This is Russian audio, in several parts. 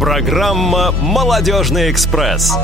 Программа «Молодежный экспресс».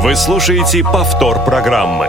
Вы слушаете повтор программы.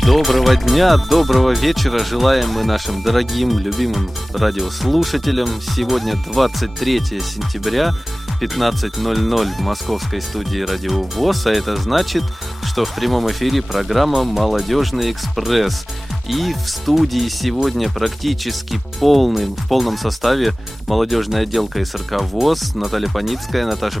Доброго дня, доброго вечера желаем мы нашим дорогим, любимым радиослушателям. Сегодня 23 сентября, 15.00 в московской студии Радио ВОЗ, а это значит, что в прямом эфире программа «Молодежный экспресс». И в студии сегодня практически полный, в полном составе молодежная отделка СРК ВОЗ. Наталья Паницкая. Наташа,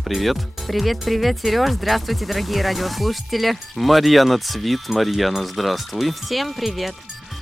привет. Привет, привет, Сереж. Здравствуйте, дорогие радиослушатели. Марьяна Цвит. Марьяна, здравствуй. Всем привет.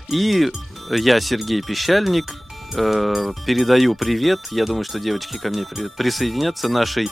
И я, Сергей Пещальник, э, передаю привет. Я думаю, что девочки ко мне присоединятся. Нашей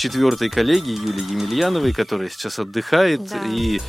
четвертой коллеге Юлии Емельяновой, которая сейчас отдыхает. Да. И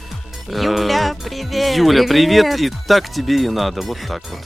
Юля, Э, привет. Юля, привет. Привет. И так тебе и надо. Вот так вот.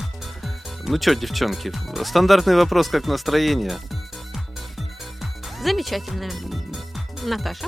Ну что, девчонки, стандартный вопрос, как настроение? Замечательная. Наташа.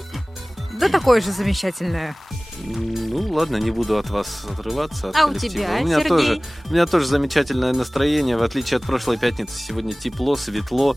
Да такое же замечательное. Ну ладно, не буду от вас отрываться. От А у коллектива. тебя, у меня Сергей? тоже, у меня тоже замечательное настроение. В отличие от прошлой пятницы, сегодня тепло, светло,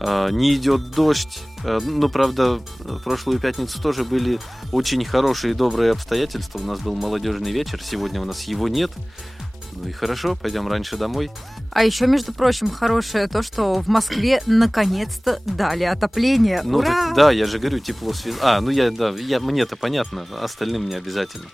не идет дождь. Э, ну, правда, в прошлую пятницу тоже были очень хорошие и добрые обстоятельства. У нас был молодежный вечер, сегодня у нас его нет. Ну и хорошо, пойдем раньше домой. А еще, между прочим, хорошее то, что в Москве наконец-то дали отопление. Ну, Ура! так, да, я же говорю, тепло, свет. А, ну я, да, я, мне-то понятно, остальным не обязательно.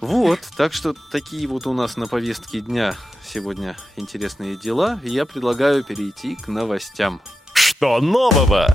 Вот, так что такие вот у нас на повестке дня сегодня интересные дела. Я предлагаю перейти к новостям. Что нового?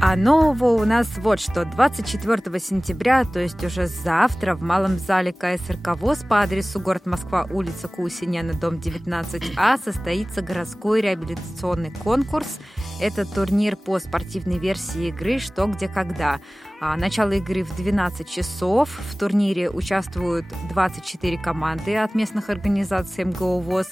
А нового у нас вот что. 24 сентября, то есть уже завтра, в Малом зале КСРК ВОЗ по адресу город Москва, улица Кусиняна, дом 19А, состоится городской реабилитационный конкурс. Это турнир по спортивной версии игры «Что, где, когда». А, Начало игры в 12 часов. В турнире участвуют 24 команды от местных организаций МГО ВОЗ.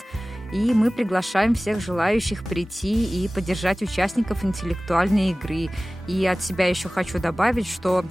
И мы приглашаем всех желающих прийти и поддержать участников интеллектуальной игры. И от себя еще хочу добавить, что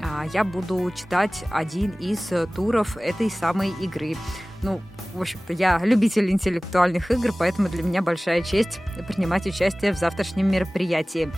а, я буду читать один из туров этой самой игры. Ну, в общем-то, я любитель интеллектуальных игр, поэтому для меня большая честь принимать участие в завтрашнем мероприятии.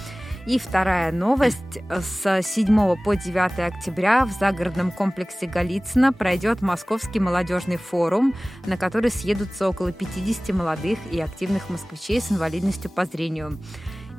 И вторая новость. С 7 по 9 октября в загородном комплексе Голицыно пройдет Московский молодежный форум, на который съедутся около 50 молодых и активных москвичей с инвалидностью по зрению.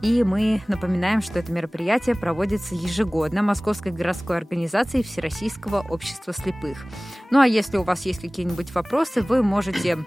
И мы напоминаем, что это мероприятие проводится ежегодно Московской городской организацией Всероссийского общества слепых. Ну а если у вас есть какие-нибудь вопросы, вы можете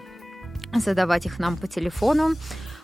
задавать их нам по телефону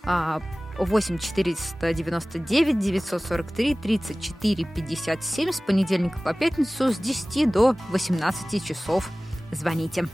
а, 8 499 943 34 57 с понедельника по пятницу с 10 до 18 часов. Звоните.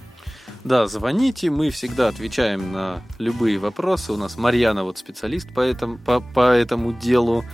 Да, звоните, мы всегда отвечаем на любые вопросы. У нас Марьяна вот специалист по этому, по, по этому делу.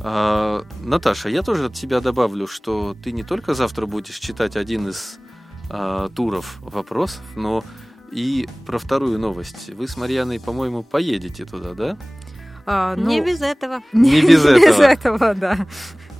А, Наташа, я тоже от тебя добавлю, что ты не только завтра будешь читать один из а, туров вопросов, но и про вторую новость. Вы с Марьяной, по-моему, поедете туда, да? А, ну, Не без этого. Не без этого. этого, да.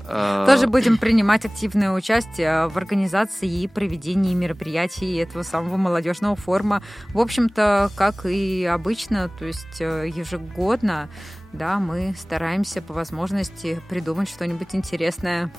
А, Тоже будем принимать активное участие в организации и проведении мероприятий этого самого молодежного форума. В общем-то, как и обычно, то есть э, ежегодно, да, мы стараемся по возможности придумать что-нибудь интересное.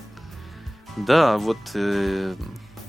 Да, вот э,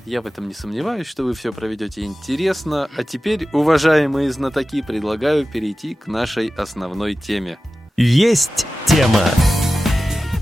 я в этом не сомневаюсь, что вы все проведете интересно. А теперь, уважаемые знатоки, предлагаю перейти к нашей основной теме. Есть тема.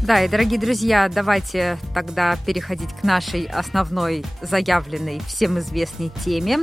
Да, и, дорогие друзья, давайте тогда переходить к нашей основной заявленной, всем известной теме.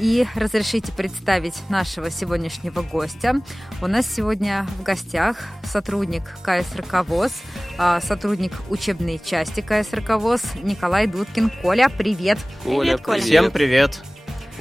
И разрешите представить нашего сегодняшнего гостя. У нас сегодня в гостях сотрудник КСРК ВОЗ, а, сотрудник учебной части КСРК ВОЗ Николай Дудкин. Коля, привет! Коля, Привет, Коля. Всем привет.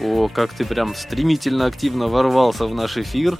О, как ты прям стремительно активно ворвался в наш эфир.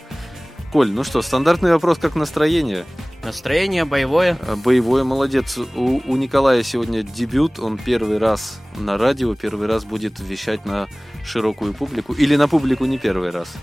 Коль, ну что, стандартный вопрос, как настроение? Настроение боевое. А, Боевой молодец. У, у Николая сегодня дебют, он первый раз на радио, первый раз будет вещать на широкую публику. Или на публику не первый раз?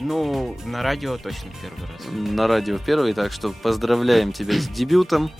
Ну, на радио точно первый раз. на радио первый, так что поздравляем тебя с дебютом.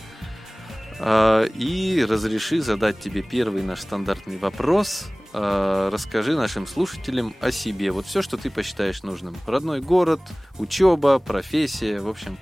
А, И разреши задать тебе первый наш стандартный вопрос. Э, расскажи нашим слушателям о себе. Вот все, что ты посчитаешь нужным. Родной город, учеба, профессия, в общем,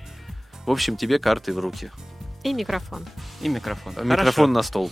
в общем, тебе карты в руки. И микрофон. И микрофон. А Микрофон на стол.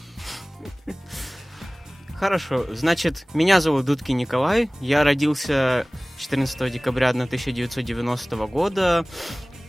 Хорошо. Значит, меня зовут Дудки Николай. Я родился 14 декабря 1990 года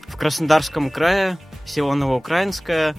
в Краснодарском крае, село Новоукраинское.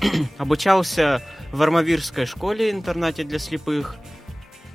Обучался в Армавирской школе, интернате для слепых.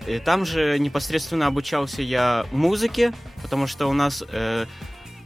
И там же непосредственно обучался я музыке, потому что у нас э,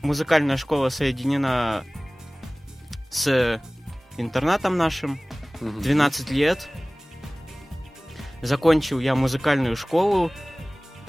музыкальная школа соединена с интернатом нашим. Мгм. 12 лет. Закончил я музыкальную школу.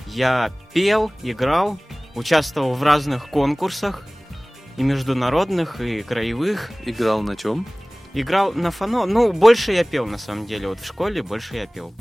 Я пел, играл, участвовал в разных конкурсах. И международных, и краевых. Играл на чем? Играл на фано. Ну, больше я пел, на самом деле. Вот в школе больше я пел.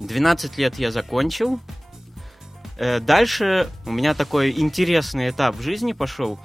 12 лет я закончил. Э, Дальше у меня такой интересный этап в жизни пошел.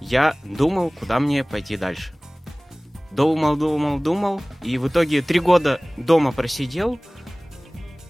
Я думал, куда мне пойти дальше. Думал, думал, думал. И в итоге три года дома просидел.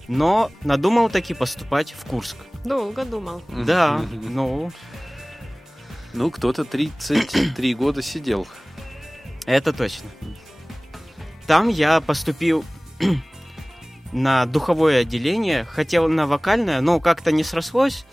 Но надумал таки поступать в Курск. Долго думал. Да, ну, Ну, кто-то 33 года сидел. Это точно. Там я поступил на духовое отделение, хотел на вокальное, но как-то не срослось.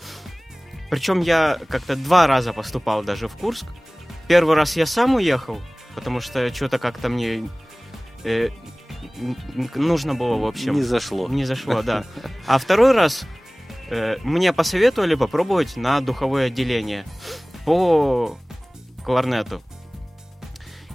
Причем я как-то два раза поступал даже в Курск. Первый раз я сам уехал, потому что что-то как-то мне э, нужно было, в общем. Не зашло. Не зашло, да. А второй раз э, мне посоветовали попробовать на духовое отделение по кларнету.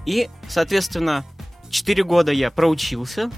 И, соответственно, 4 года я проучился.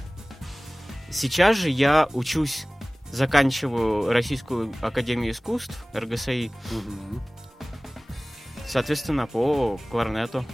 Сейчас же я учусь, заканчиваю Российскую Академию Искусств, РГСИ, соответственно, по кларнету.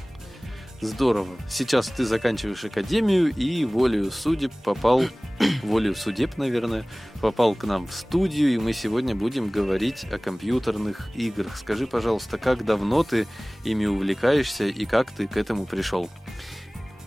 Здорово. Сейчас ты заканчиваешь академию и волею судеб попал, волею судеб, наверное, попал к нам в студию, и мы сегодня будем говорить о компьютерных играх. Скажи, пожалуйста, как давно ты ими увлекаешься и как ты к этому пришел?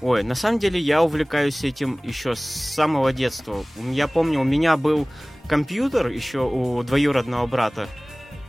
Ой, на самом деле я увлекаюсь этим еще с самого детства. Я помню, у меня был компьютер еще у двоюродного брата.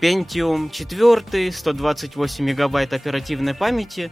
Pentium 4, 128 мегабайт оперативной памяти.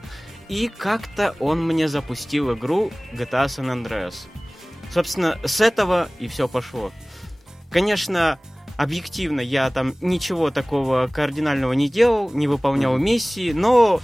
И как-то он мне запустил игру GTA San Andreas. Собственно, с этого и все пошло. Конечно, объективно я там ничего такого кардинального не делал, не выполнял миссии, но,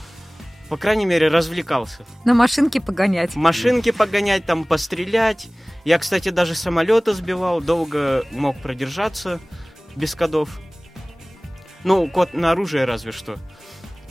по крайней мере, развлекался На машинке погонять. машинки погонять, там пострелять. Я, кстати, даже самолеты сбивал, долго мог продержаться без кодов. Ну, код на оружие разве что.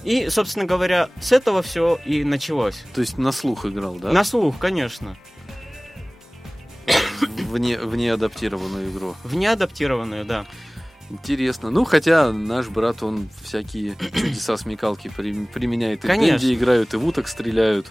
И, собственно говоря, с этого все и началось. То есть на слух играл, да? На слух, конечно. В, не, в неадаптированную игру. В неадаптированную, да. Интересно. Ну, хотя наш брат, он всякие чудеса смекалки при- применяет. И в Конечно. Денди играют, и в уток стреляют.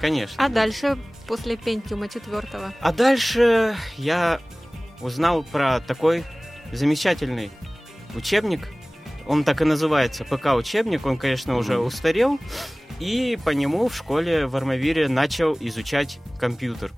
Конечно. А дальше, после Пентиума четвертого? А дальше я узнал про такой замечательный учебник. Он так и называется, ПК-учебник. Он, конечно, уже Мгм. устарел. И по нему в школе в Армавире начал изучать компьютер.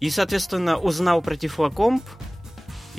И, соответственно, узнал про Тифлокомп.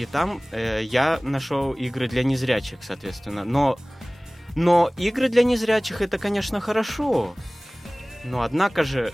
И там э, я нашел игры для незрячих, соответственно. Но, но игры для незрячих это, конечно, хорошо. Но однако же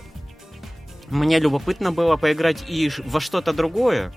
мне любопытно было поиграть и во что-то другое.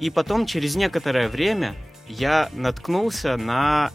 И потом, через некоторое время, я наткнулся на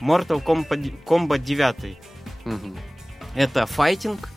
Mortal Kombat, Kombat 9. Мгм. Это файтинг.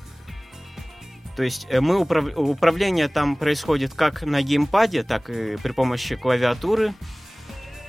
То есть э, мы управ- управление там происходит как на геймпаде, так и при помощи клавиатуры.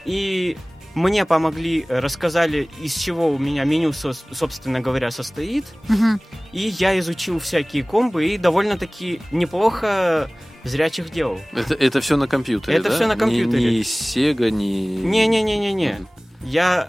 И мне помогли, э, рассказали, из чего у меня меню, со- собственно говоря, состоит. Мгм. И я изучил всякие комбы и довольно-таки неплохо зрячих делал. Это, это все на компьютере, Это да? всё на компьютере. Ни, Sega, ни... Не-не-не-не-не. Я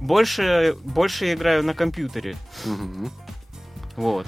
больше, больше играю на компьютере. Мгм. Вот.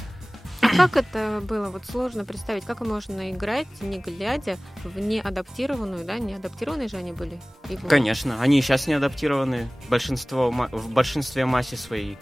А как это было? Вот сложно представить, как можно играть, не глядя в неадаптированную, да, неадаптированные же они были игру? Конечно, они сейчас не адаптированы большинство, в большинстве массе своей.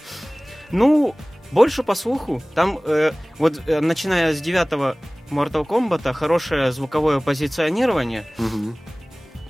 Ну, больше по слуху. Там, э, вот, э, начиная с девятого Mortal Kombat, хорошее звуковое позиционирование. Мгм.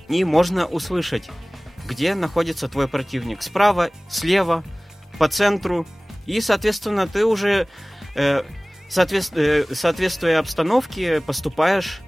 и можно услышать, где находится твой противник. Справа, слева, по центру. И, соответственно, ты уже, э, соответств- э, соответствуя обстановке, поступаешь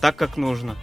так, как нужно.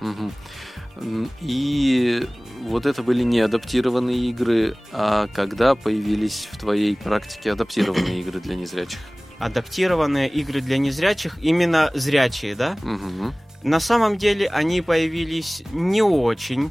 М, И вот это были не адаптированные игры, а когда появились в твоей практике адаптированные игры для незрячих? Адаптированные игры для незрячих, именно зрячие, да? Мгм. На самом деле они появились не очень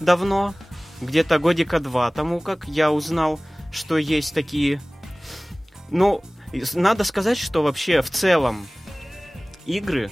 давно, где-то годика два тому, как я узнал, что есть такие. Ну, надо сказать, что вообще в целом игры,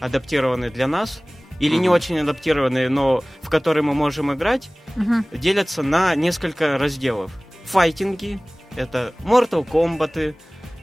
адаптированные для нас, или не Мгм. очень адаптированные, но в которые мы можем играть, Мгм. делятся на несколько разделов. Файтинги, это Mortal Kombat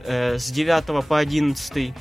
э, с 9 по 11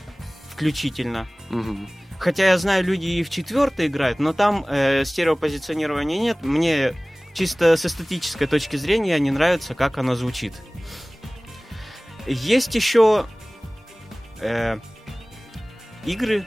включительно. Мгм. Хотя я знаю, люди и в четвертый играют, но там э, стереопозиционирования нет. Мне чисто с эстетической точки зрения не нравится, как оно звучит. Есть еще э, игры,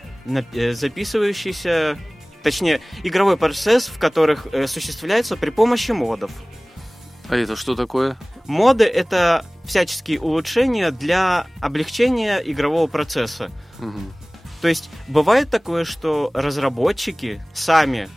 э, записывающиеся, точнее, игровой процесс, в которых э, осуществляется при помощи модов. А это что такое? Моды это всяческие улучшения для облегчения игрового процесса. Мгм. То есть бывает такое, что разработчики сами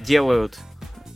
делают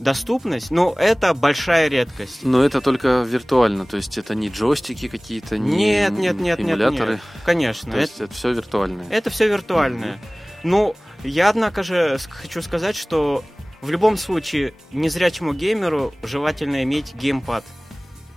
доступность, но это большая редкость. Но это только виртуально, то есть это не джойстики какие-то, не Нет, нет, нет, нет, эмуляторы. нет. Конечно, То это, есть это все виртуальное. это все виртуальное. Ну, я, однако же, хочу сказать, что в любом случае незрячему геймеру желательно иметь геймпад.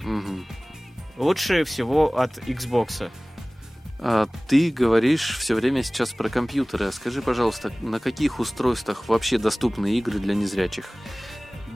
Мгм. Лучше всего от Xbox. А ты говоришь все время сейчас про компьютеры. А скажи, пожалуйста, на каких устройствах вообще доступны игры для незрячих?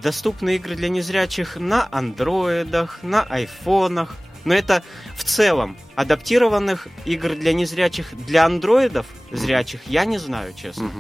Доступны игры для незрячих на андроидах, на айфонах. Но это в целом адаптированных игр для незрячих для андроидов зрячих я не знаю, честно.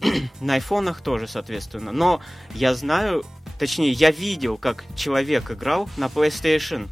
На айфонах тоже, соответственно. Но я знаю, точнее, я видел, как человек играл на PlayStation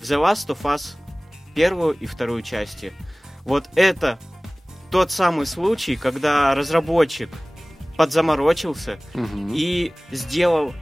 в The Last of Us первую и вторую части. Вот это тот самый случай, когда разработчик подзаморочился Мгм. и сделал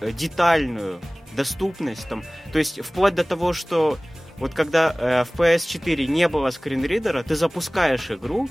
э, детальную доступность там. То есть вплоть до того, что вот когда э, в PS4 не было скринридера, ты запускаешь игру,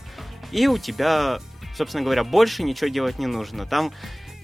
и у тебя, собственно говоря, больше ничего делать не нужно. Там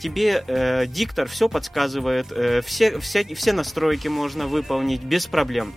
тебе э, диктор все подсказывает, э, все, все, все настройки можно выполнить без проблем.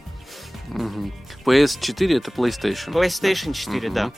Мгм. PS4 это PlayStation. PlayStation 4, Мгм, да.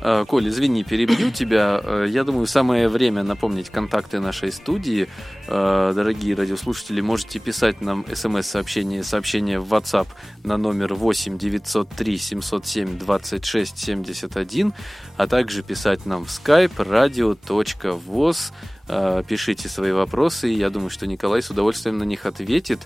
А, Коль, извини, перебью тебя. Э, Я думаю, самое время напомнить контакты нашей студии. Э, Дорогие радиослушатели, можете писать нам смс-сообщение, сообщение в WhatsApp на номер 8 903 707 26 71, а также писать нам в skype radio.voz. Э, Пишите свои вопросы, и я думаю, что Николай с удовольствием на них ответит.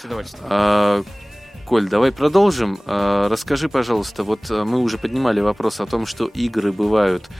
С удовольствием. Коль, давай продолжим. А, Расскажи, пожалуйста, вот а, мы уже поднимали вопрос о том, что игры бывают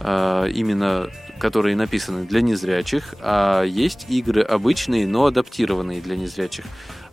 а, именно, которые написаны для незрячих, а есть игры обычные, но адаптированные для незрячих.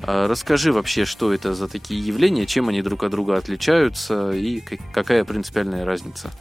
А, Расскажи вообще, что это за такие явления, чем они друг от друга отличаются и какая принципиальная разница?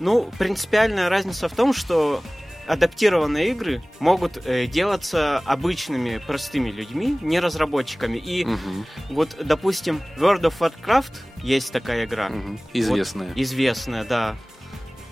Ну, принципиальная разница в том, что адаптированные игры могут э, делаться обычными простыми людьми, не разработчиками. И Мгм, вот, допустим, World of Warcraft есть такая игра, мгм. Известная. известная, да.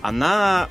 Она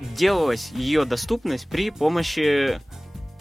делалась ее доступность при помощи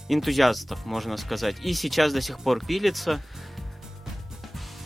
энтузиастов, можно сказать. И сейчас до сих пор пилится.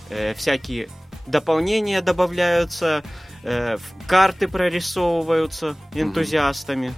Э, всякие дополнения добавляются, э, карты прорисовываются энтузиастами.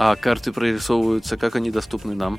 А карты прорисовываются, как они доступны нам?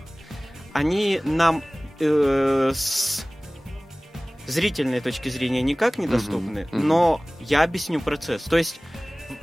Они нам э, с зрительной точки зрения никак не Мгм, доступны, мгм. но я объясню процесс. То есть,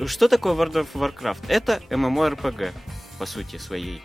что такое World of Warcraft? Это MMORPG, по сути своей.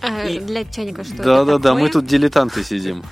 А, И- Для чайника что это Да-да-да, мы такое? тут дилетанты сидим.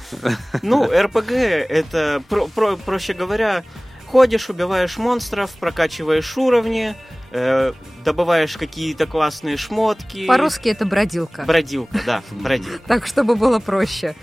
Ну, RPG это, про- про- проще говоря, ходишь, убиваешь монстров, прокачиваешь уровни, э, добываешь какие-то классные шмотки. По-русски это бродилка. Бродилка, да, бродилка. Так, чтобы было проще.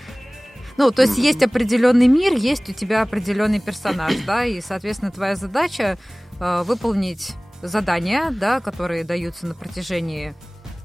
Ну, то есть есть определенный мир, есть у тебя определенный персонаж, да, и, соответственно, твоя задача э, выполнить задания, да, которые даются на протяжении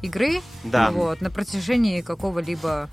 игры, Да. вот, на протяжении какого-либо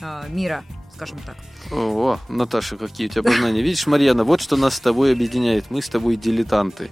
а, мира, скажем так. О, Наташа, какие у тебя познания. Видишь, Марьяна, вот что нас с тобой объединяет. Мы с тобой дилетанты.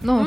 Ну,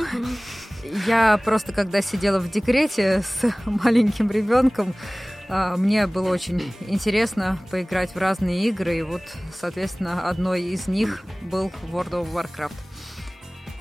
я просто когда сидела в декрете с маленьким ребенком, а, мне было очень интересно поиграть в разные игры, и вот, соответственно, одной из них был World of Warcraft.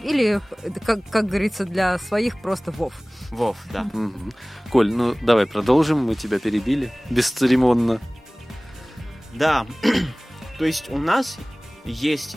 Или, как, как говорится, для своих просто WoW. Вов, да. Мгм. Коль, ну давай продолжим, мы тебя перебили бесцеремонно. Да. То есть у нас есть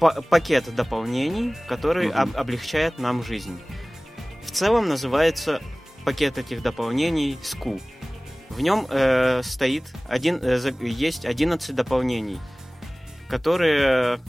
па- пакет дополнений, который об- облегчает нам жизнь. В целом называется пакет этих дополнений SKU. В нем э, стоит один, э, есть 11 дополнений, которые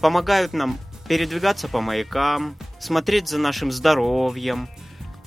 помогают нам передвигаться по маякам, смотреть за нашим здоровьем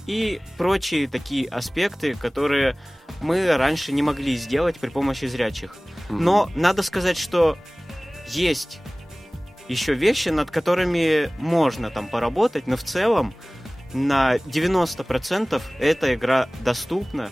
и прочие такие аспекты, которые мы раньше не могли сделать при помощи зрячих. Но надо сказать, что есть еще вещи, над которыми можно там поработать, но в целом на 90% эта игра доступна.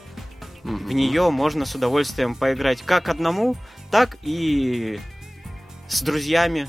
В нее можно с удовольствием поиграть как одному, так и с друзьями,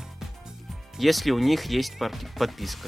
если у них есть подписка.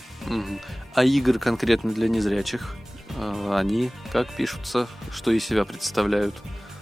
А игры конкретно для незрячих, а, они как пишутся, что из себя представляют?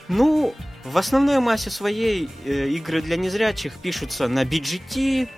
Ну, в основной массе своей э, игры для незрячих пишутся на BGT.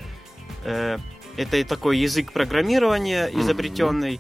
э, это и такой язык программирования изобретенный.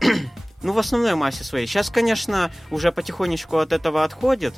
ну, в основной массе своей. Сейчас, конечно, уже потихонечку от этого отходит.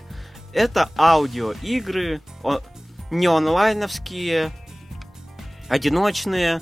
Это аудиоигры, не онлайновские, одиночные,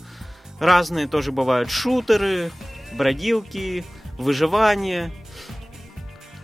разные тоже бывают шутеры, бродилки, выживание.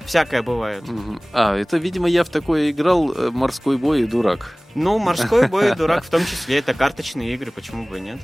Всякое бывает. А, это, видимо, я в такое играл э, «Морской бой» и «Дурак». Ну, морской бой и дурак в том числе, это карточные игры, почему бы и нет?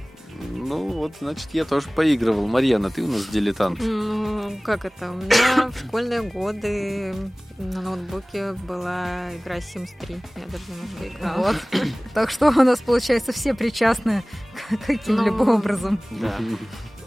Ну, вот, значит, я тоже поигрывал. Марьяна, ты у нас дилетант. Ну, как это? У меня в школьные годы на ноутбуке была игра Sims 3. Я даже немножко играла. Вот. Так что у нас, получается, все причастны каким-либо Ну, образом. Да.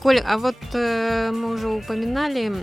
Коля, а вот э, мы уже упоминали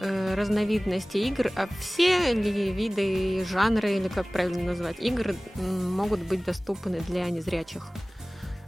э, разновидности игр, а все ли виды, жанры, или как правильно назвать, игр могут быть доступны для незрячих?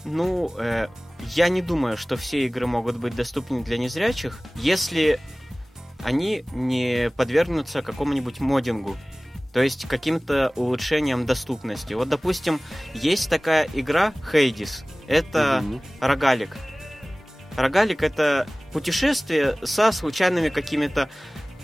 Ну, э, я не думаю, что все игры могут быть доступны для незрячих, если они не подвергнутся какому-нибудь модингу. То есть каким-то улучшениям доступности. Вот, допустим, есть такая игра Hades. Это Мгм. рогалик. Рогалик это путешествие со случайными какими-то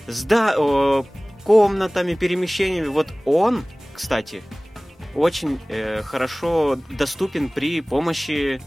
сда- о, комнатами, перемещениями. Вот он, кстати, очень э, хорошо доступен при помощи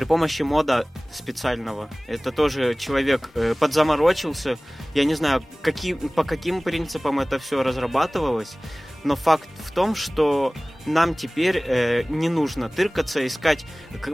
при помощи мода специального. Это тоже человек э, подзаморочился. Я не знаю, какие, по каким принципам это все разрабатывалось, но факт в том, что нам теперь э, не нужно тыркаться, искать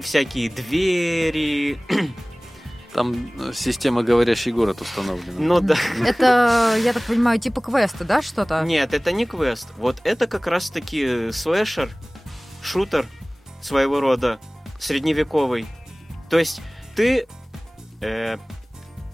всякие двери. Там э, система «Говорящий город» установлена. Ну да. Это, я так понимаю, типа квеста, да, что-то? Нет, это не квест. Вот это как раз-таки слэшер, шутер своего рода, средневековый. То есть ты э,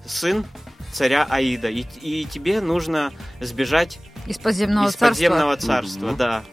сын царя Аида, и, и тебе нужно сбежать Из подземного из царства. подземного царства, Мгм. да.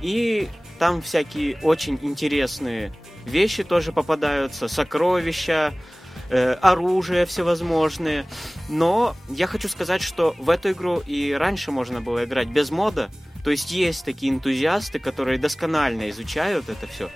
И там всякие очень интересные вещи тоже попадаются, сокровища, э, оружие всевозможные. Но я хочу сказать, что в эту игру и раньше можно было играть без мода. То есть есть такие энтузиасты, которые досконально изучают это все.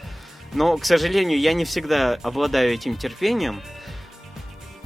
Но, к сожалению, я не всегда обладаю этим терпением,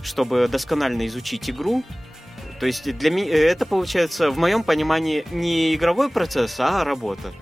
чтобы досконально изучить игру. То есть для меня это получается в моем понимании не игровой процесс, а работа.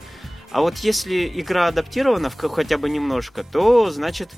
А вот если игра адаптирована в хотя бы немножко, то значит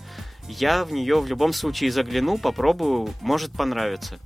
я в нее в любом случае загляну, попробую, может понравится.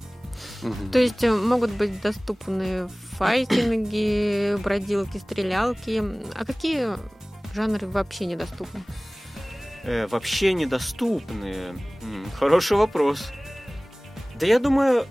Мгм. То есть э, могут быть доступны файтинги, бродилки, стрелялки. А какие жанры вообще недоступны? Э, вообще недоступные. М, хороший вопрос. Да я думаю,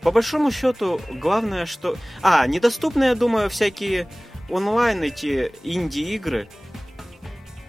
по большому счету, главное, что... А, недоступны, я думаю, всякие онлайн эти инди-игры.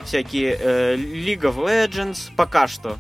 Всякие э, League of Legends, пока что.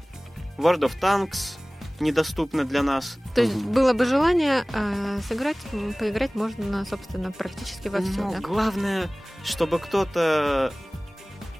World of Tanks, недоступны для нас. То есть Мгм. было бы желание э, сыграть, поиграть можно, собственно, практически во все. Ну, да? Главное, чтобы кто-то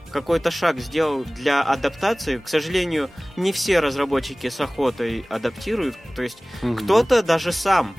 какой-то шаг сделал для адаптации. К сожалению, не все разработчики с охотой адаптируют. То есть Мгм. кто-то даже сам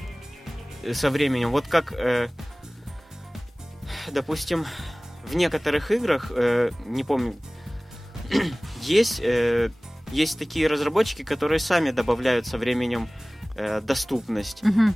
э, со временем. Вот как, э, допустим, в некоторых играх, э, не помню, есть, э, есть такие разработчики, которые сами добавляют со временем э, доступность. Мгм.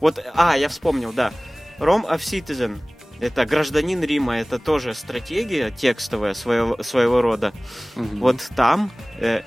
Вот, а, я вспомнил, да. Rome of Citizen. Это гражданин Рима, это тоже стратегия текстовая своего, своего рода. Мгм. Вот там э,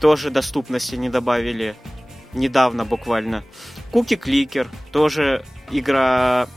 тоже доступности не добавили недавно буквально. Куки Кликер тоже игра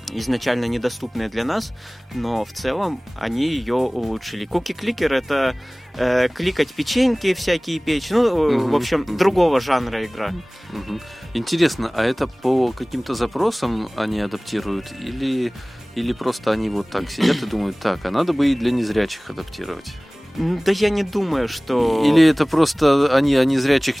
изначально недоступная для нас, но в целом они ее улучшили. Куки Кликер это э, кликать печеньки всякие печь, ну, Мгм, в общем, мгм. другого жанра игра. Мгм. Интересно, а это по каким-то запросам они адаптируют или или просто они вот так сидят и думают, так, а надо бы и для незрячих адаптировать? Да я не думаю, что... Или это просто они о незрячих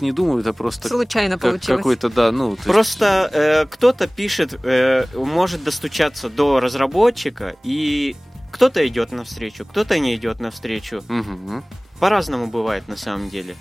не думают, а просто Случайно как- получилось. какой-то, да, ну... то есть- Просто э, кто-то пишет, э, может достучаться до разработчика, и кто-то идет навстречу, кто-то не идет навстречу. Мгм. По-разному бывает на самом деле.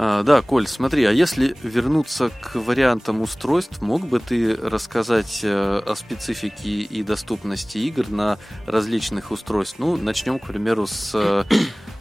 А, да, Коль, смотри, а если вернуться к вариантам устройств, мог бы ты рассказать э, о специфике и доступности игр на различных устройствах? Ну, начнем, к примеру, с э,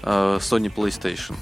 э, Sony PlayStation.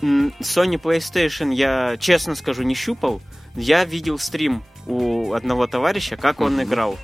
Sony PlayStation я, честно скажу, не щупал. Я видел стрим у одного товарища, как он Мгм. играл.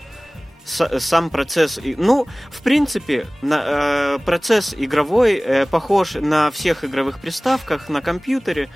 Сам процесс, ну, в принципе, на, э, процесс игровой э, похож на всех игровых приставках, на компьютере.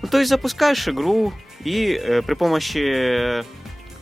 Ну, то есть запускаешь игру и э, при помощи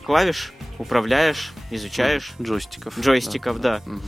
клавиш управляешь, изучаешь. Джойстиков. Джойстиков, да. Мгм.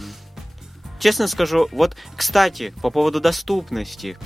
Честно скажу, вот, кстати, по поводу доступности.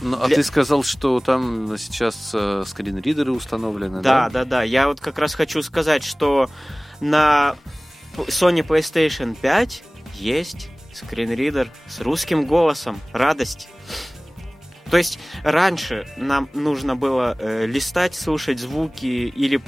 Ну, а Для- ты сказал, что там сейчас э, скринридеры установлены, Да, да? да, да. Я вот как раз хочу сказать, что на Sony PlayStation 5 есть скринридер с русским голосом. Радость. То есть раньше нам нужно было э, листать, слушать звуки или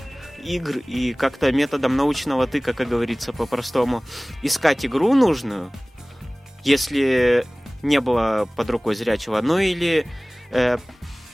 игр и как-то методом научного тыка, как говорится по-простому, искать игру нужную, если не было под рукой зрячего, ну или э,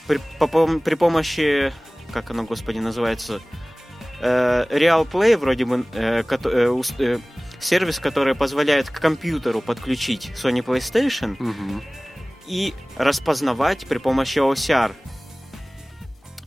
при, по при помощи, как оно, господи, называется, Real Play вроде бы, э, э, э, сервис, который позволяет к компьютеру подключить Sony PlayStation Мгм. и распознавать при помощи OCR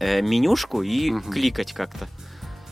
э, менюшку и Мгм. кликать как-то.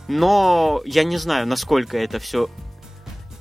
Но я не знаю, насколько это все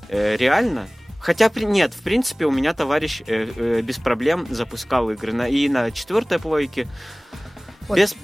реально. Хотя нет, в принципе, у меня товарищ э, э, без проблем запускал игры на, и на четвертой плойке. Вот. Без...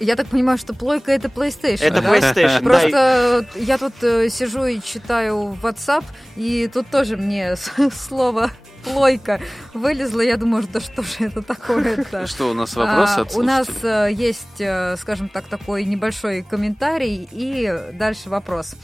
Я так понимаю, что плойка это PlayStation. Это да? PlayStation, да. Просто я тут э, сижу и читаю WhatsApp, и тут тоже мне слово плойка вылезло. Я думаю, да что же это такое-то? Что, у нас вопросы А, от У нас э, есть, э, скажем так, такой небольшой комментарий и дальше вопрос.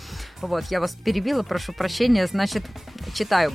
Вот, я вас перебила, прошу прощения, значит, читаю.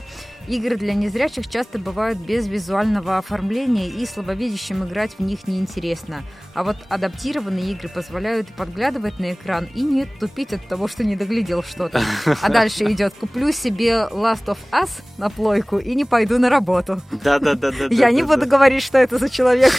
Игры для незрячих часто бывают без визуального оформления, и слабовидящим играть в них неинтересно. А вот адаптированные игры позволяют подглядывать на экран и не тупить от того, что не доглядел что-то. А дальше идет «Куплю себе Last of Us на плойку и не пойду на работу». Да, да, да, да. Я не буду говорить, что это за человек.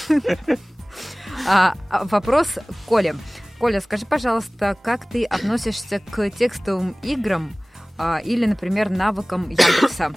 А, а, Вопрос Коле. Коля, скажи, пожалуйста, как ты относишься к текстовым играм а, или, например, навыкам Яндекса?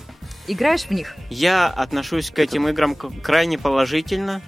Играешь в них? Я отношусь к этим играм крайне положительно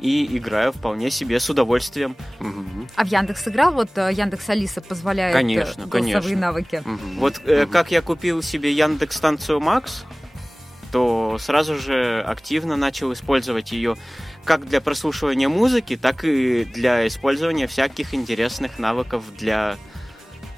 и играю вполне себе с удовольствием. Мгм. А в Яндекс играл? Вот э, Яндекс Алиса позволяет э, Конечно, голосовые конечно. навыки. Мгм. Вот э, как я купил себе Яндекс станцию Макс, то сразу же активно начал использовать ее как для прослушивания музыки, так и для использования всяких интересных навыков для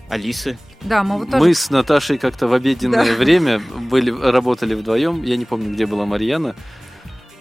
Алисы. Да, мы вот тоже... Мы с Наташей как-то в обеденное Да. время были, работали вдвоем. Я не помню, где была Марьяна.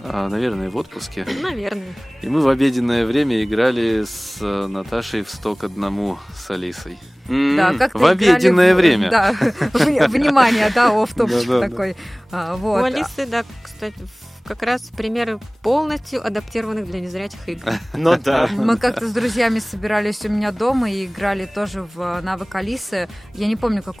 А, наверное, в отпуске. Наверное. И мы в обеденное время играли с э, Наташей в сток одному с Алисой. Да, как-то в играли обеденное в- время. Да, Вни- внимание, да, офф-топчик Да-да-да. такой. А, У. Алисы, да, кстати, в как раз примеры полностью адаптированных для незрячих игр. Ну да. Мы как-то с друзьями собирались у меня дома и играли тоже в навык Алисы. Я не помню, как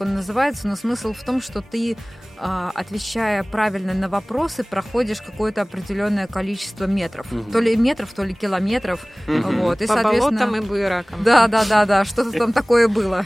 он называется, но смысл в том, что ты, а, отвечая правильно на вопросы, проходишь какое-то определенное количество метров. Мгм. То ли метров, то ли километров. Мгм. Вот. И, По соответственно... болотам и буеракам. Да, да, да, да, что-то там такое было.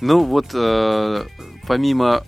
Ну вот, э, помимо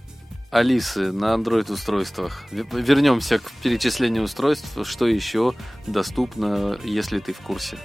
Алисы на Android-устройствах, ве- вернемся к перечислению устройств, что еще доступно, если ты в курсе?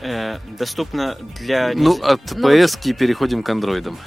Э, Доступно для... Ну, от Ну, PS переходим к андроидам.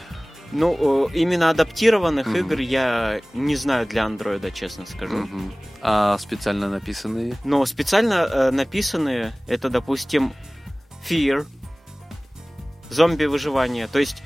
Ну, именно адаптированных Мгм. игр я не знаю для андроида, честно скажу. Мгм. А специально написанные? Но специально э, написанные, это, допустим, Fear, зомби-выживание. То есть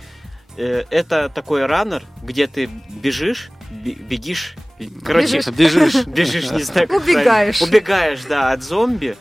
это такой раннер, где ты бежишь, бе- бегишь, короче, Бежишь. Бежишь. не знаю, как Убегаешь. правильно. Убегаешь, да, от зомби,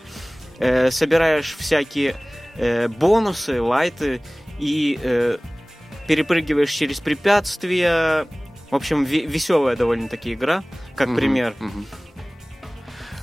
э, собираешь всякие э, бонусы, лайты и э, перепрыгиваешь через препятствия. В общем, веселая довольно-таки игра, как Мгм, пример.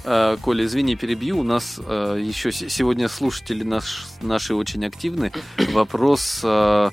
А, Коля, извини, перебью. У нас э, еще сегодня слушатели наш- наши очень активны. Вопрос э,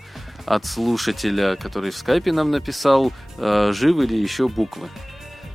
от слушателя, который в скайпе нам написал, э, живы ли еще буквы?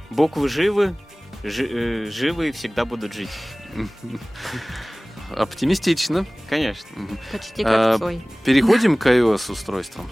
Буквы живы, жи- э, живы и всегда будут жить. Оптимистично. Конечно. Почти А, как Цой. Переходим к iOS устройствам.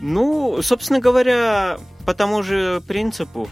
Ну, собственно говоря, по тому же принципу.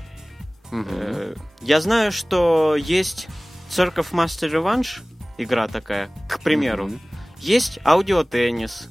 Мгм. э, я знаю, что есть Церковь Master Revenge, игра такая, к примеру. Мгм. Есть аудиотеннис.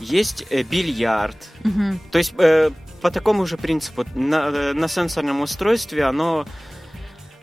Есть э, бильярд. Мгм. То есть э, по такому же принципу на, э, на сенсорном устройстве оно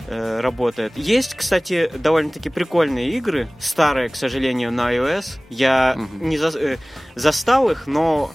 э, работает. Есть, кстати, довольно-таки прикольные игры, старые, к сожалению, на iOS. Я Мгм. не за- э, застал их, но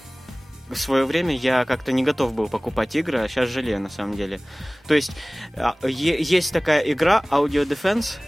в свое время я как-то не готов был покупать игры, а сейчас жалею на самом деле. То есть а, есть такая игра Audio Defense,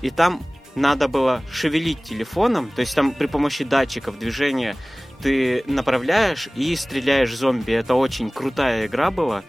и там надо было шевелить телефоном, то есть там при помощи датчиков движения ты направляешь и стреляешь зомби. Это очень крутая игра была.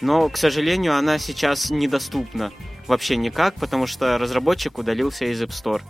Но, к сожалению, она сейчас недоступна вообще никак, потому что разработчик удалился из App Store.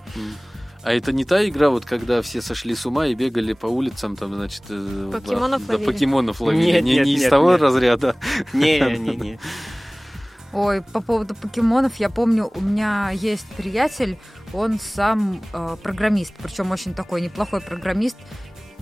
А это не та игра, вот когда все сошли с ума и бегали по улицам, там, значит, э, Покемонов да, ловили? покемонов ловили. Нет, не нет, не из нет, того нет. разряда. Не-не-не. Ой, по поводу покемонов, я помню, у меня есть приятель, он сам э, программист, причем очень такой неплохой программист.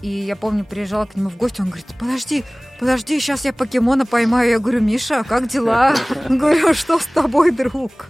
И я помню, приезжала к нему в гости, он говорит, подожди, подожди, сейчас я покемона поймаю. Я говорю, Миша, как дела? Говорю, что с тобой, друг?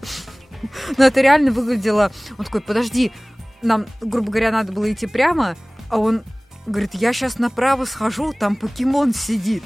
Но это реально выглядело... Он такой, подожди, нам, грубо говоря, надо было идти прямо, а он говорит, я сейчас направо схожу, там покемон сидит.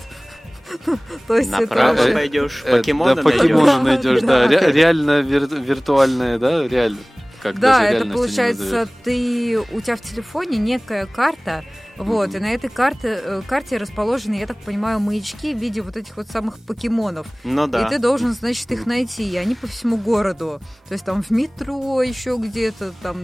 То есть это Направо пойдешь, Э, покемона да, найдешь. покемона найдешь, да. Да. Ре- Реально вир- виртуальная, да, реально. Как Да, даже это получается, ты у тебя в телефоне некая карта, вот, Мгм. и на этой карте, э, карте расположены, я так понимаю, маячки в виде вот этих вот самых покемонов. Ну да. И ты должен, значит, их найти. И они по всему городу. То есть там в метро еще где-то, там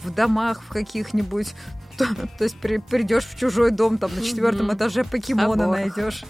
в домах в каких-нибудь. То, то есть при- придешь в чужой дом, там на четвертом Мгм. этаже покемона Собор. найдешь.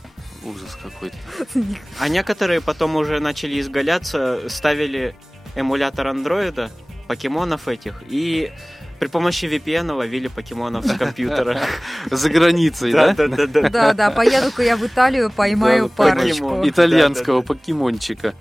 Ужас какой-то. А некоторые потом уже начали изгаляться, ставили эмулятор андроида, покемонов этих, и при помощи VPN ловили покемонов с компьютера. За границей, да? Да, да, поеду-ка я в Италию, поймаю парочку. Итальянского покемончика.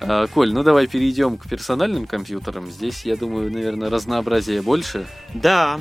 А, Коль, ну давай перейдем к персональным компьютерам. Здесь, я думаю, наверное, разнообразие больше. Да,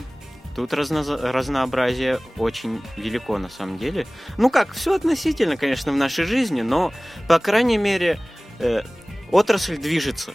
тут разно- разнообразие очень велико на самом деле. Ну как, все относительно, конечно, в нашей жизни, но, по крайней мере, э, отрасль движется.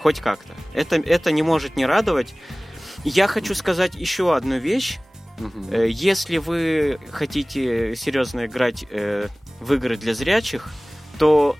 Хоть как-то. Это, это не может не радовать. Я хочу сказать еще одну вещь. Э, Если вы хотите серьезно играть э, в игры для зрячих, то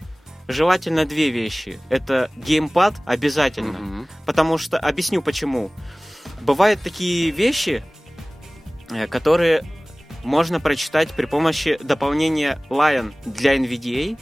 желательно две вещи. Это геймпад обязательно. Мгм. Потому что, объясню почему. Бывают такие вещи, э, которые можно прочитать при помощи дополнения Lion для NVDA.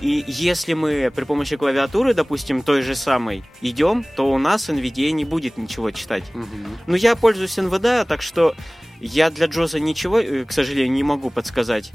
И если мы при помощи клавиатуры, допустим, той же самой, идем, то у нас NVDA не будет ничего читать. Мгм. Ну, я пользуюсь НВД, так что я для Джоза ничего, э, к сожалению, не могу подсказать.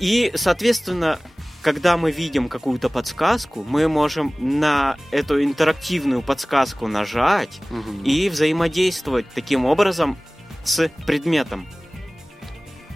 И, соответственно, когда мы видим какую-то подсказку, мы можем на эту интерактивную подсказку нажать Мгм. и взаимодействовать таким образом с предметом.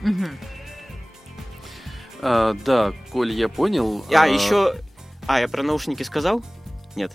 Мгм. А, да, Коль, я понял. А, еще... А, я про наушники сказал? Нет.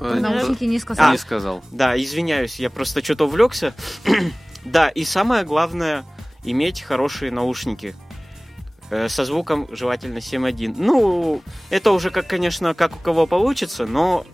э, Наушники не не сказали. сказал. Да, извиняюсь, я просто что-то увлекся. да, и самое главное, иметь хорошие наушники. Э, Со звуком желательно 7.1. Ну, это уже, как, конечно, как у кого получится, но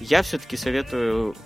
я все-таки советую,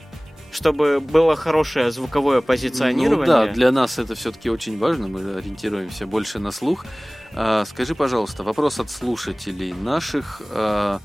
чтобы было хорошее звуковое позиционирование. Ну да, для нас это все-таки очень важно, мы ориентируемся больше на слух. А, скажи, пожалуйста, вопрос от слушателей наших. а,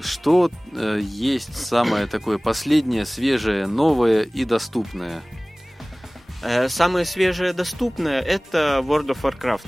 что э, есть самое такое последнее, свежее, новое и доступное? Э, Самое свежее доступное это World of Warcraft.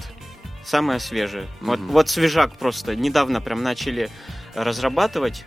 Самое свежее. Вот, Мгм. вот свежак просто. Недавно прям начали разрабатывать.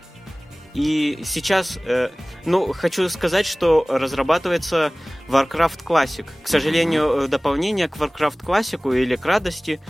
И сейчас, э, ну, хочу сказать, что разрабатывается Warcraft Classic. К сожалению, э, дополнение к Warcraft Classic или к радости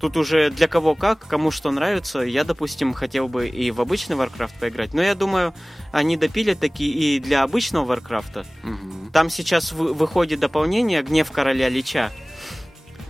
Тут уже для кого как, кому что нравится. Я, допустим, хотел бы и в обычный Warcraft поиграть. Но я думаю, они допилят такие и для обычного Warcraft. Мгм. Там сейчас вы- выходит дополнение «Гнев короля Лича».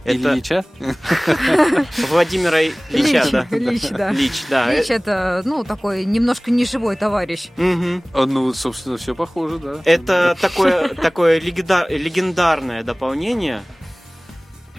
Это Ильича? Владимира Лича, Лич, да. Лич, да. Лич, да. Лич это, ну, такой немножко неживой товарищ. А, ну, собственно, все похоже, да. Это такое, такое легенда- легендарное дополнение,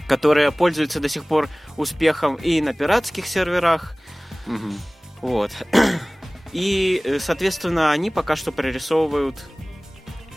которое пользуется до сих пор успехом и на пиратских серверах. Мгм. Вот. И, э, соответственно, они пока что прорисовывают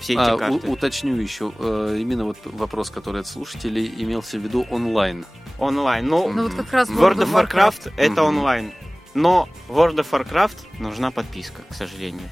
все эти А, у- карты. уточню еще, э, именно вот вопрос, который от слушателей имелся в виду онлайн. Онлайн. Ну, Ну, вот как раз World of Warcraft это Мгм. онлайн. Но World of Warcraft нужна подписка, к сожалению.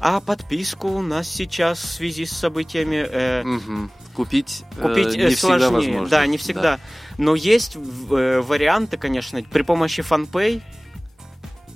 А подписку у нас сейчас в связи с событиями э, Мгм. Купить, э, купить э, не всегда сложнее. возможно. Да, не всегда. Но есть э, варианты, конечно, при помощи FunPay.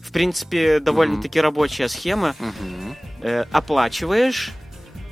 В принципе, довольно-таки рабочая схема. Мгм. Э, оплачиваешь,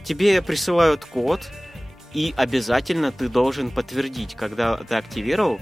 тебе присылают код, и обязательно ты должен подтвердить, когда ты активировал.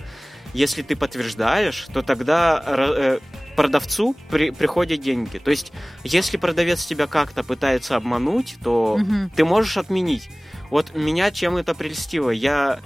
Если ты подтверждаешь, то тогда э, продавцу при- приходят деньги. То есть, если продавец тебя как-то пытается обмануть, то Мгм. ты можешь отменить. Вот меня чем это прельстило? Я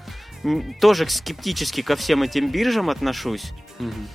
тоже скептически ко всем этим биржам отношусь. Мгм.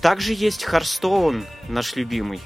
Также есть Hearthstone, наш любимый.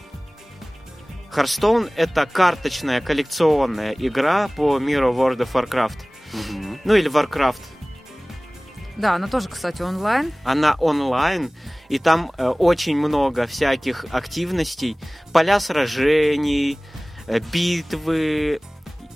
Hearthstone это карточная коллекционная игра по миру World of Warcraft. Мгм. Ну или Warcraft. Да, она тоже, кстати, онлайн. Она онлайн, и там э, очень много всяких активностей. Поля сражений, э, битвы,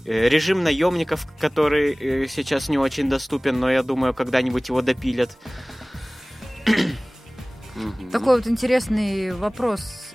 режим наемников, который э, сейчас не очень доступен, но я думаю, когда-нибудь его допилят. Такой вот интересный вопрос.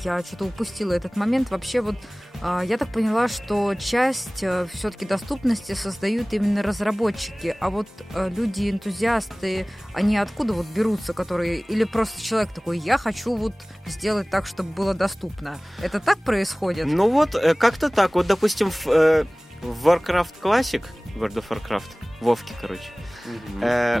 Я что-то упустила этот момент. Вообще вот я так поняла, что часть все-таки доступности создают именно разработчики, а вот э, люди-энтузиасты, они откуда вот берутся, которые... Или просто человек такой, я хочу вот сделать так, чтобы было доступно. Это так происходит? Ну вот, э, как-то так. Вот, допустим, в, э, в Warcraft Classic, World of Warcraft, Вовки, короче, Мгм. э,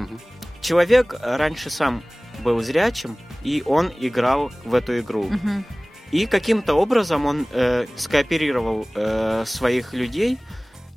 Мгм. человек раньше сам был зрячим, и он играл в эту игру. Мгм. И каким-то образом он э, скооперировал э, своих людей.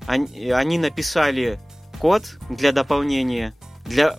Они, они написали код для дополнения, для,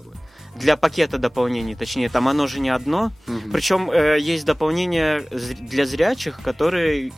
для пакета дополнений, точнее, там оно же не одно. Мгм. Причем э, есть дополнения для зрячих, которые,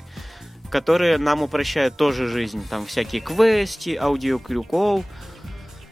которые нам упрощают тоже жизнь. Там всякие квести, аудиокрюкол.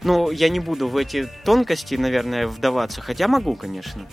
Ну, я не буду в эти тонкости, наверное, вдаваться, хотя могу, конечно.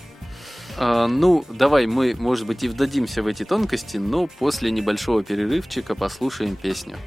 А, ну, давай мы, может быть, и вдадимся в эти тонкости, но после небольшого перерывчика послушаем песню.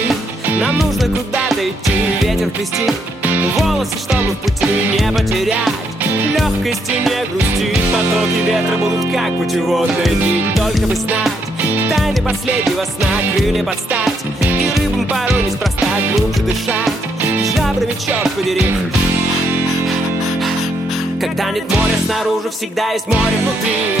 Снаружи, всегда есть море внутри.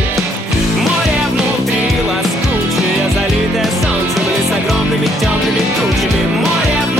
Море внутри лоскучее, залитое солнцем Или с огромными темными тучами. Море внутри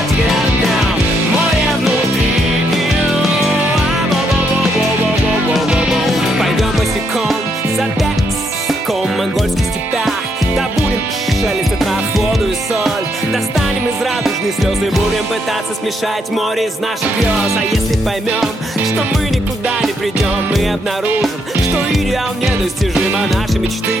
из радужных слез и будем пытаться смешать море из наших грез А если поймем, что мы никуда не придем Мы обнаружим, что идеал недостижим А наши мечты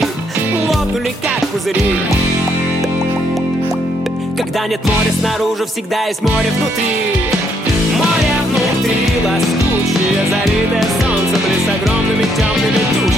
лопнули как пузыри. Когда нет моря снаружи, всегда есть море внутри. Море внутри лоскучее, залитое солнцем Или с огромными темными тучами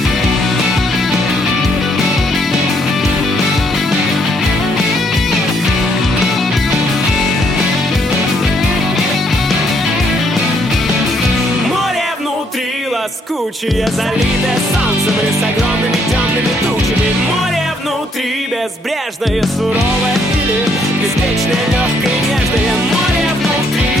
лоскучее, залитое солнцем и с огромными темными тучами. Море внутри безбрежное, суровое или беспечное, легкое, нежное. Море внутри.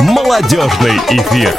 Молодежный эфир.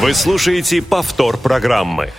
Вы слушаете повтор программы.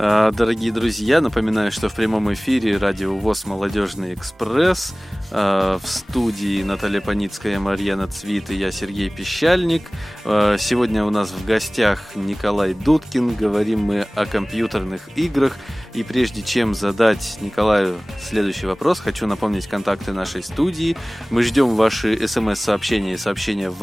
А, Дорогие друзья, напоминаю, что в прямом эфире радио ВОЗ «Молодежный экспресс». А, В студии Наталья Паницкая, Марьяна Цвит и я, Сергей Пещальник. А, Сегодня у нас в гостях Николай Дудкин. Говорим мы о компьютерных играх. И прежде чем задать Николаю следующий вопрос, хочу напомнить контакты нашей студии. Мы ждем ваши смс-сообщения и сообщения в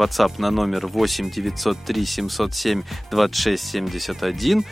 WhatsApp на номер 8 903 707 26 71,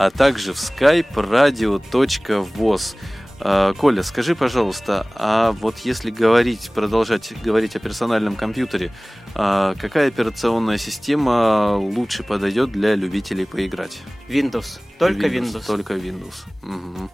а также в skype radio.voz. А, Коля, скажи, пожалуйста, а вот если говорить, продолжать говорить о персональном компьютере, а какая операционная система лучше подойдет для любителей поиграть? Windows. Только Windows. Только Windows. Мгм.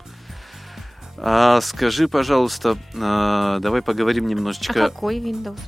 А скажи, пожалуйста, а, давай поговорим А немножечко. какой Windows?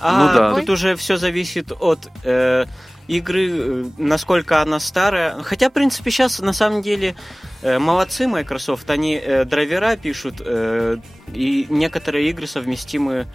А Ну да. тут уже все зависит от э, игры, э, насколько она старая. Хотя, в принципе, сейчас на самом деле э, молодцы Microsoft. Они э, драйвера пишут, э, и некоторые игры совместимы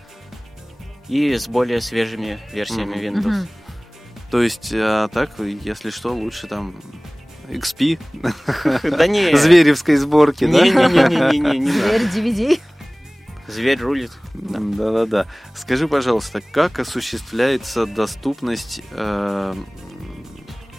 и с более свежими версиями Мгм. Windows. Мгм. То есть, а, так, если что, лучше там XP, Да не, зверевской сборки, да? не-не-не-не-не, не надо. Дверь DVD. Зверь рулит. Да-да-да. Скажи, пожалуйста, как осуществляется доступность э,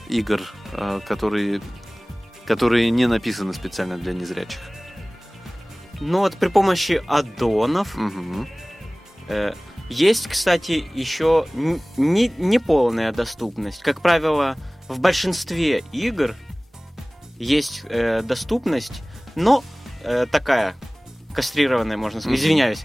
игр, э, которые, которые не написаны специально для незрячих? Ну вот при помощи аддонов Мгм. Э, Есть, кстати, еще н- не, неполная доступность. Как правило, в большинстве игр есть э, доступность, но э, такая кастрированная, можно сказать. Извиняюсь.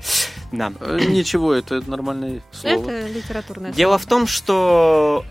Да. Э, Ничего, это нормальное слово. Это литературное Дело в том, что,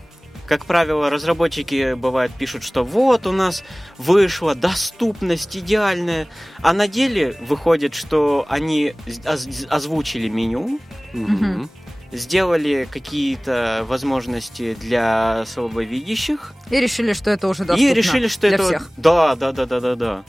как правило, разработчики бывает пишут, что вот у нас вышла доступность идеальная, а на деле выходит, что они оз- озвучили меню, Мгм. сделали какие-то возможности для слабовидящих И решили, что это уже доступно и решили, что для это всех. да, да, да, да, да, да.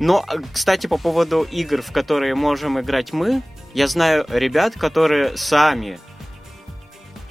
Но, а, кстати, по поводу игр, в которые можем играть мы, я знаю ребят, которые сами.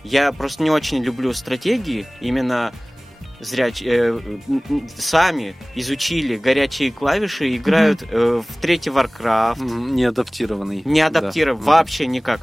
Я просто не очень люблю стратегии, именно зряч... э, сами изучили горячие клавиши и играют э, в третий Warcraft. Мгм. Не адаптированный. Не адаптировав Да. вообще никак.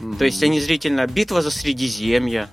Мгм. То есть они зрительно битва за Средиземье.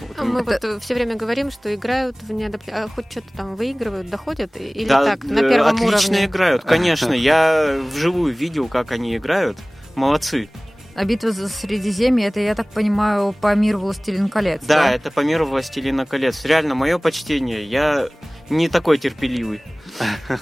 Вот А им- мы вот все время говорим, что играют в неадапте... а хоть что-то там выигрывают, доходят или Да, так, на э, первом отлично уровне? играют, конечно. Я вживую видел, как они играют. Молодцы. А битва за Средиземье, это, я так понимаю, по миру Властелин колец, Да, это по миру Властелина колец. Реально, мое почтение. Я не такой терпеливый.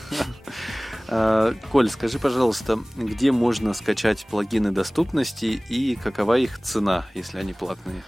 А, Коль, скажи, пожалуйста, где можно скачать плагины доступности и какова их цена, если они платные?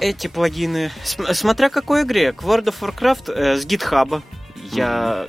Э, эти плагины, см- смотря какой игре, к World of Warcraft э, с GitHub. Я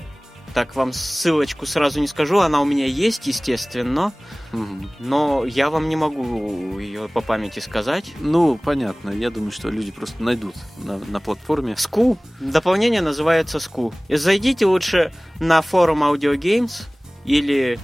так вам ссылочку сразу не скажу, она у меня есть, естественно, Мгм. но я вам не могу ее по памяти сказать. Ну, понятно. Я думаю, что люди просто найдут на, на платформе. Ску. Дополнение называется Ску. И зайдите лучше на форум Audio Games или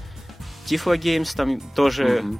Tiflo Games, там тоже. Мгм.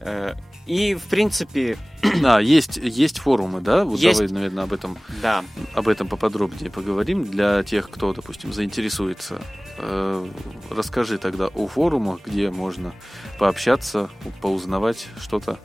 э, и, в принципе, А, есть, есть форумы, да? Вот Есть. давай, наверное, об этом, да, об этом поподробнее поговорим для тех, кто, допустим, заинтересуется. Э, расскажи тогда о форумах, где можно пообщаться, поузнавать что-то.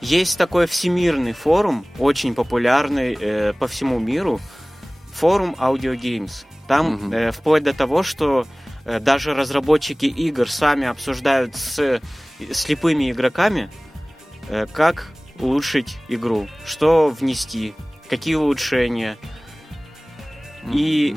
Есть такой всемирный форум, очень популярный э, по всему миру, форум Audio Games. Там Мгм. э, вплоть до того, что э, даже разработчики игр сами обсуждают с слепыми игроками, э, как улучшить игру, что внести, какие улучшения. И,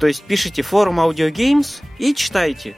то есть, пишите форум Audio Games и читайте.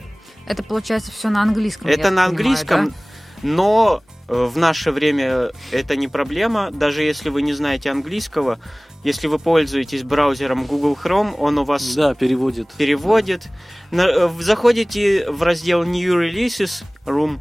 Это получается все на английском. я Это на понимаю, английском, да? но э, в наше время это не проблема. Даже если вы не знаете английского, если вы пользуетесь браузером Google Chrome, он у вас Да, переводит. переводит. На- э, заходите в раздел New Releases Room,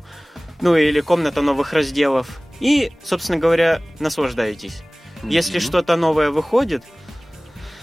ну или комната новых разделов, и, собственно говоря, наслаждаетесь. Если Мгм. что-то новое выходит,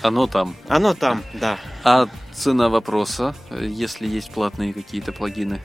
Оно там. оно там, да. А цена вопроса, если есть платные какие-то плагины?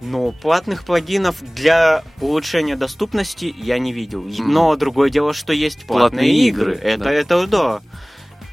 Но платных плагинов для улучшения доступности я не видел. Мгм. Но другое дело, что есть платные, Платные игры. игры, Это, да. это да.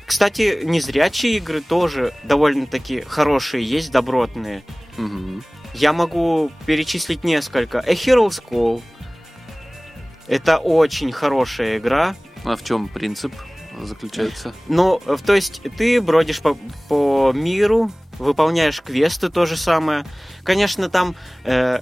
Кстати, незрячие игры тоже довольно-таки хорошие, есть добротные. Мгм. Я могу перечислить несколько. A Hero's Call. Это очень хорошая игра. А в чем принцип заключается? Ну, то есть ты бродишь по, по миру, выполняешь квесты, то же самое. Конечно, там э,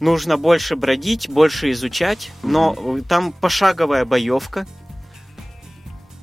нужно больше бродить, больше изучать, но э, там пошаговая боевка.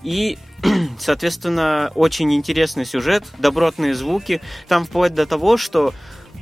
И, соответственно, очень интересный сюжет, добротные звуки. Там вплоть до того, что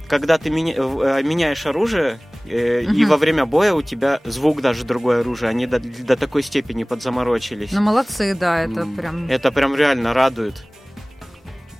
когда ты меня- э, меняешь оружие, э, и Мгм. во время боя у тебя звук даже другое оружие, они до, до такой степени подзаморочились. Ну, молодцы, да, это М. прям... Это прям реально радует.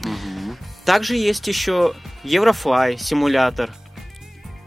Мгм. Также есть еще Еврофлай симулятор.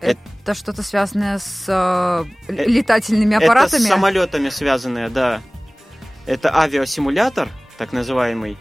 Это что-то связанное с э, Э, летательными аппаратами? Это с самолетами связанное, да. Это авиасимулятор, так называемый.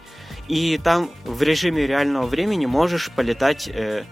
И там в режиме реального времени можешь полетать... э, э,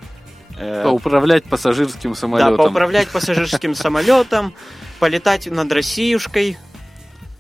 Поуправлять пассажирским самолетом. да, поуправлять пассажирским самолетом, полетать над Россиюшкой.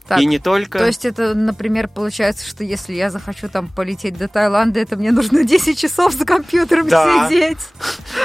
Так, и не только. То есть это, например, получается, что если я захочу там полететь до Таиланда, это мне нужно 10 часов за компьютером Да. сидеть.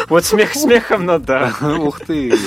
Вот смех смехом, но да. Ух ты.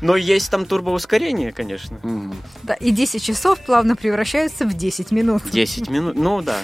Но есть там турбоускорение, конечно. Да, и 10 часов плавно превращаются в 10 минут. 10 минут, ну да.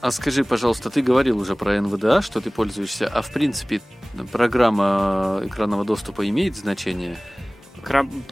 А скажи, пожалуйста, ты говорил уже про НВДА, что ты пользуешься, а в принципе программа экранного доступа имеет значение?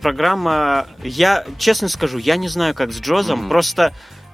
Программа, я честно скажу, я не знаю, как с Джозом, Мгм. просто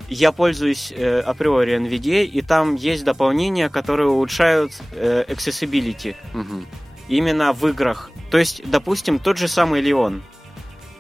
я пользуюсь э, априори NVDA, и там есть дополнения, которые улучшают э, accessibility Мгм. именно в играх. То есть, допустим, тот же самый Леон,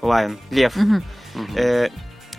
Лайн, Лев. Мгм. Э,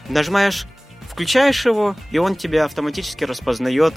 нажимаешь, включаешь его, и он тебе автоматически распознает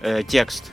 э, текст.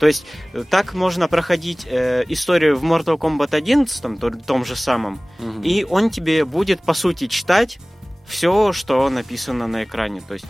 То есть э, так можно проходить э, историю в Mortal Kombat 11, том, то- том же самом, Мгм. и он тебе будет, по сути, читать все, что написано на экране. То есть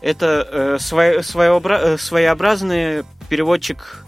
это э, свое- своеобра- э, своеобразный переводчик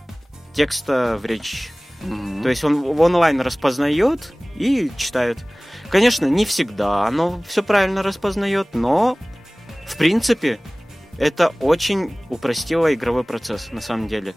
текста в речь. Мгм. То есть он в онлайн распознает и читает. Конечно, не всегда оно все правильно распознает, но в принципе это очень упростило игровой процесс на самом деле.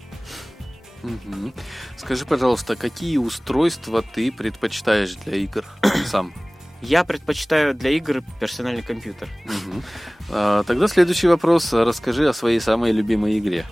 Мгм. Скажи, пожалуйста, какие устройства ты предпочитаешь для игр сам? Я предпочитаю для игр персональный компьютер. Мгм. А, Тогда следующий вопрос. Расскажи о своей самой любимой игре.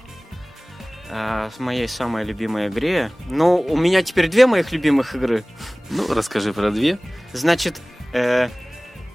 А, с моей самой любимой игре. Ну, у меня теперь две моих любимых игры. Ну, расскажи про две. Значит, э,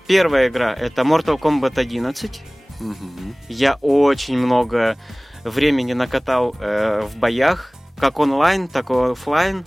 первая игра это Mortal Kombat 11. Мгм. Я очень много времени накатал э, в боях, как онлайн, так и оффлайн.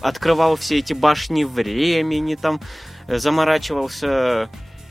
Открывал все эти башни времени, там э, заморачивался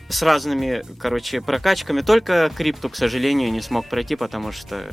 с разными, короче, прокачками. Только крипту, к сожалению, не смог пройти, потому что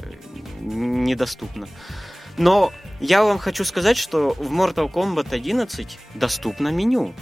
недоступно. Но я вам хочу сказать, что в Mortal Kombat 11 доступно меню.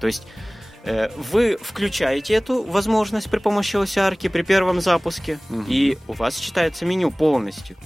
То есть вы включаете эту возможность при помощи осярки при первом запуске, Мгм. и у вас читается меню полностью.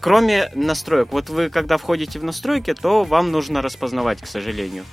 Кроме настроек. Вот вы, когда входите в настройки, то вам нужно распознавать, к сожалению.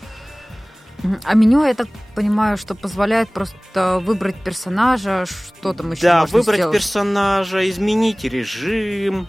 А меню, я так понимаю, что позволяет просто выбрать персонажа, что там еще да, можно выбрать сделать? персонажа, изменить режим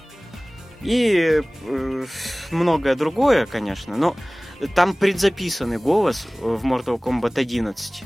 и э, многое другое, конечно. Но там предзаписанный голос в Mortal Kombat 11.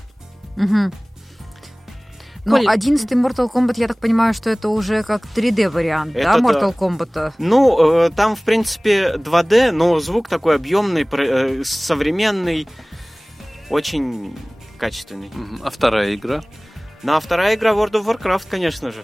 Мгм. Ну, Коль- 11 Mortal Kombat, я так понимаю, что это уже как 3D-вариант, да, Это да. Mortal Kombat? Ну, э, там, в принципе, 2D, но звук такой объемный, про- э, современный, очень качественный. А вторая игра? Ну, а вторая игра World of Warcraft, конечно же.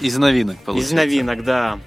Из новинок, Из получается. новинок, да.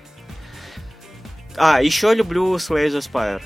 А, еще люблю Slay the Spire.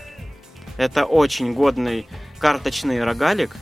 Это очень годный карточный рогалик.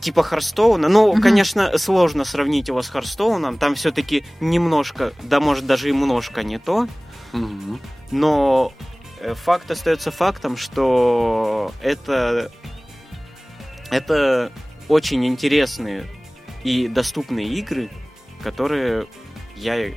Типа Харстоуна. Ну, Мгм. конечно, сложно сравнить его с Харстоуном. Там все-таки немножко, да может даже и немножко не то. Мгм. Но э, факт остается фактом, что это, это очень интересные и доступные игры, которые я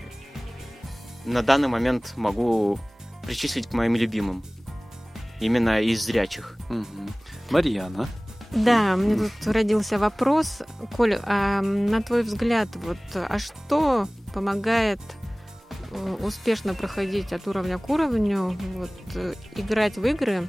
на данный момент могу причислить к моим любимым. Именно из зрячих. Мгм. Марьяна. Да, мне тут родился вопрос. Коль, а на твой взгляд, вот, а что помогает э, успешно проходить от уровня к уровню, вот, э, играть в игры,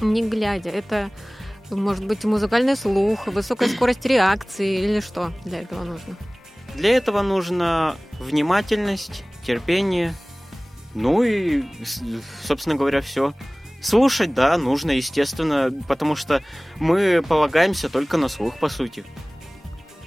не глядя? Это может быть музыкальный слух, высокая скорость реакции или что для этого нужно? Для этого нужно внимательность, терпение, ну и, собственно говоря, все. Слушать, да, нужно, естественно, потому что мы полагаемся только на слух, по сути.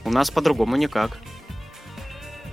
У нас по-другому никак.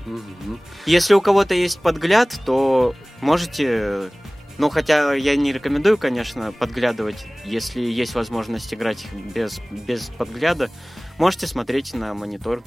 Мгм. Если у кого-то есть подгляд, то можете... Ну, хотя я не рекомендую, конечно, подглядывать, если есть возможность играть без, без подгляда. Можете смотреть на монитор.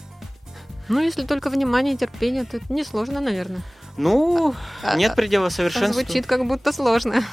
Ну, если только внимание и терпение, то это несложно, наверное. Ну, А- нет предела а совершенства. Звучит как будто сложно.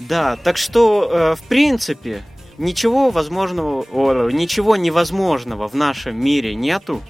Да, так что, э, в принципе, ничего возможного, о, ничего невозможного в нашем мире нету.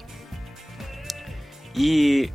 И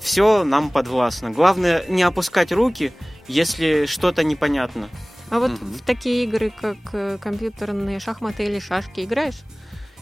все нам подвластно. Главное не опускать руки, если что-то непонятно. А вот Мгм. в такие игры, как э, компьютерные шахматы или шашки, играешь?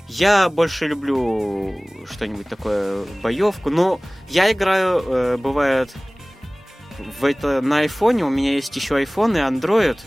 Я больше люблю что-нибудь такое, боевку, но я играю, э, бывает, в это на айфоне, у меня есть еще iPhone и Android.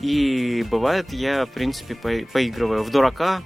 И бывает, я, в принципе, по- поигрываю в дурака.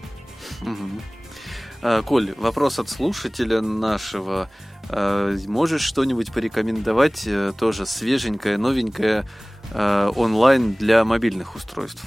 А, Коль, вопрос от слушателя нашего. А, Можешь что-нибудь порекомендовать э, тоже свеженькое, новенькое э, онлайн для мобильных устройств?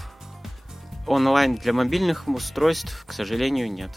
Онлайн для мобильных устройств, к сожалению, нет.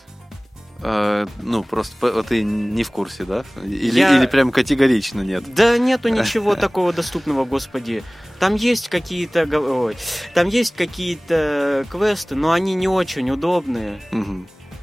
А, Ну, просто ты не в курсе, да? Или, Я- или прям категорично нет? Да нету ничего такого доступного, господи. Там есть какие-то, ой, там есть какие-то квесты, но они не очень удобные.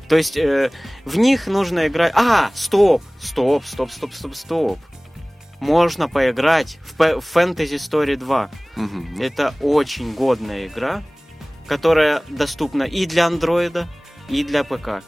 То есть э, в них нужно играть. А, стоп, стоп, стоп, стоп, стоп, стоп. Можно поиграть в, П- в Fantasy Story 2. Мгм. Это очень годная игра, которая доступна и для андроида, и для ПК.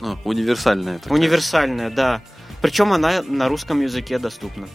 Ну, универсальная такая. Универсальная, да. Причем она на русском языке доступна.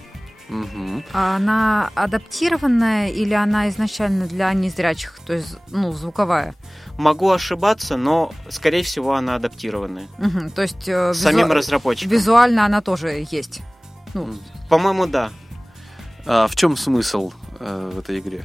Мгм. А она адаптированная или она изначально для незрячих, то есть, ну, звуковая? Могу ошибаться, но, скорее всего, она адаптированная. Мгм, То есть э, Самим визу- разработчиком. визуально она тоже есть. Ну. По-моему, да. А в чем смысл э, в этой игре?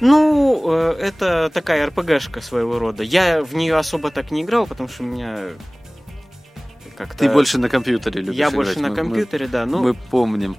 Ну, э, это такая РПГшка своего рода. Я в нее особо так не играл, потому что у меня как-то... Ты больше на компьютере любишь Я играть. больше на Мы- мы- компьютере, да. Ну, Мы помним.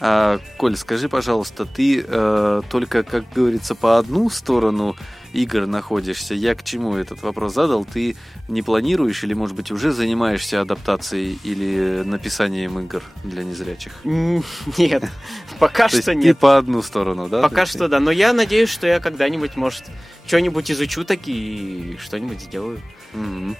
А, Коль, скажи, пожалуйста, ты э, только, как говорится, по одну сторону игр находишься? Я к чему этот вопрос задал? Ты не планируешь или, может быть, уже занимаешься адаптацией или написанием игр для незрячих? нет, пока что ты нет. по одну сторону, да? Пока что да, но я надеюсь, что я когда-нибудь, может, что-нибудь изучу таки и что-нибудь сделаю. Мгм.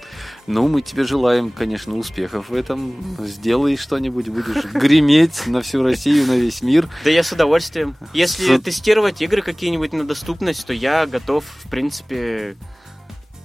Ну, мы тебе желаем, конечно, успехов в этом. Сделай что-нибудь, будешь греметь на всю Россию, на весь мир. Да я с удовольствием. Если С- тестировать игры какие-нибудь на доступность, то я готов, в принципе,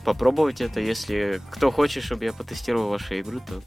попробовать это. Если кто хочет, чтобы я потестировал ваши игры, то...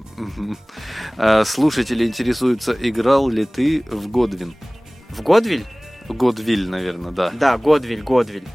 А, Слушатели интересуются, играл ли ты в Годвин? В Годвиль? Годвиль, наверное, да. Да, Годвиль, Годвиль.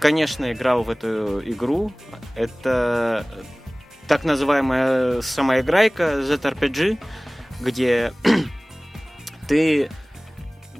Конечно, играл в эту игру. Это так называемая самоиграйка ZRPG, где ты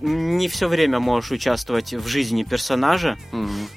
не все время можешь участвовать в жизни персонажа. Мгм.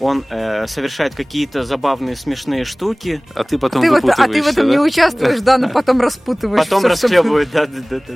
Он э, совершает какие-то забавные, смешные штуки, А ты потом Ты в это- а ты в этом да? не участвуешь, да, но потом распутываешь. потом расхлебывает. Да, да, да, да.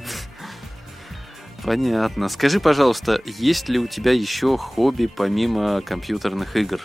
Понятно. Скажи, пожалуйста, есть ли у тебя еще хобби помимо компьютерных игр?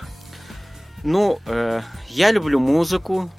Ну, э, я люблю музыку,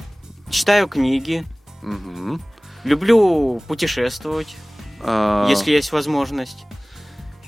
читаю книги, Мгм. люблю путешествовать, А, если есть возможность.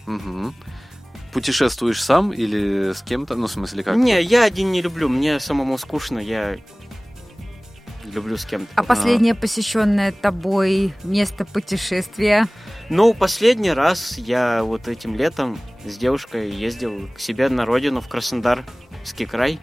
мгм. Путешествуешь сам или с кем-то? Ну, в смысле, как? Не, я один не люблю, мне самому скучно, я люблю с кем-то. А последнее посещенное тобой место путешествия? Ну, последний раз я вот этим летом с девушкой ездил к себе на родину в Краснодарский край.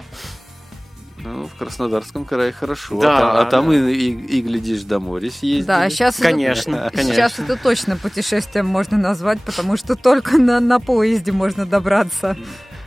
Ну, в Краснодарском крае хорошо. Да, а там, а там да. и, и- и, глядишь, до моря съездили. Да, сейчас Конечно, конечно. Сейчас это точно путешествием можно назвать, потому что только на, на поезде можно добраться.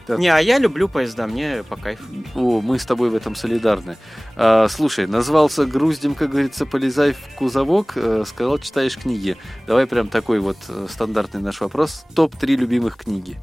Да. Не, а я люблю поезда, мне по кайфу. О, мы с тобой в этом солидарны. А, слушай, назвался груздем, как говорится, полезай в кузовок, э, сказал, читаешь книги. Давай прям такой вот э, стандартный наш вопрос. Топ-3 любимых книги.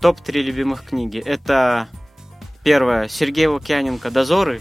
Топ-3 любимых книги. Это первое, Сергей Лукьяненко «Дозоры»,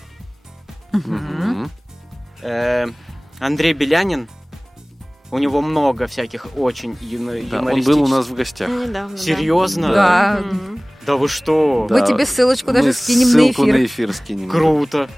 э, Андрей Белянин. У него много всяких очень юно- Да, он был у юмористических- нас в гостях. Недавно, да. Серьезно? Да. Мгм. Да вы что? Да. Мы тебе ссылочку Мы даже скинем на ссылку эфир. на эфир скинем. Круто.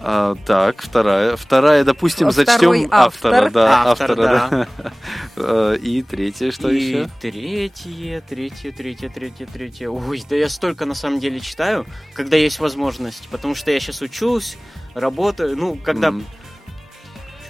А, так, вторая. Вторая, допустим, А второй зачтем автора. автор. Да, Автор, автора, да. Э, И третье, что и еще? третье, третье, третье, третье, третье. Ой, да я столько на самом деле читаю, когда есть возможность. Потому что я сейчас учусь, работаю. Ну, когда... М.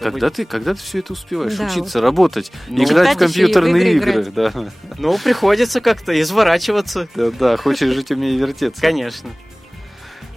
Когда ты, когда ты все это успеваешь? Да, Учиться, работать, Ну, играть в компьютерные игры игры. Да. Ну, приходится как-то изворачиваться. Да, да, хочешь жить, умей вертеться. Конечно.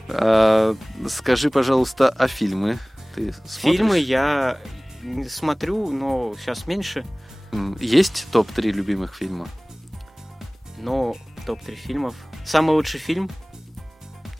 А, скажи, пожалуйста, а фильмы? Ты смотришь? Фильмы я смотрю, но сейчас меньше. Есть топ-3 любимых фильма? Но топ-3 фильмов. Самый лучший фильм,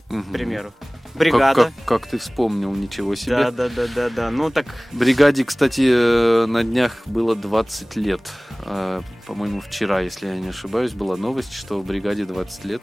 Мгм. к примеру. Как, Бригада. как- как ты вспомнил, ничего себе. Да, да, да, да, да. Ну так, Бригаде, кстати, э, на днях было 20 лет. А, По-моему, вчера, если я не ошибаюсь, была новость, что в бригаде 20 лет.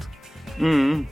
м-м.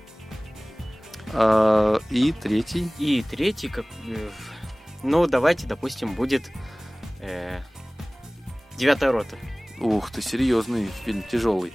А, И третий. И третий, как... э, Ну, давайте, допустим, будет э, Девятая рота. Ух ты, серьезный фильм, тяжелый.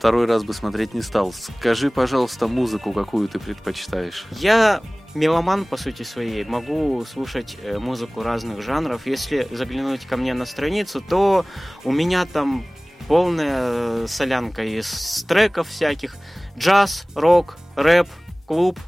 Второй раз бы смотреть не стал. Скажи, пожалуйста, музыку, какую ты предпочитаешь? Я меломан, по сути своей, могу слушать э, музыку разных жанров. Если заглянуть ко мне на страницу, то у меня там полная солянка из треков всяких. Джаз, рок, рэп, клуб,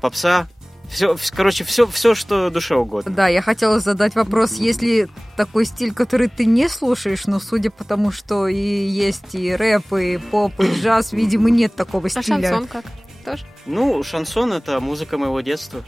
попса. Все, короче, все, все, что душе угодно. Да, я хотела задать вопрос, есть ли такой стиль, который ты не слушаешь, но судя по тому, что и есть и рэп, и поп, и джаз, видимо, нет такого А стиля. шансон как? Тоже? Ну, шансон это музыка моего детства.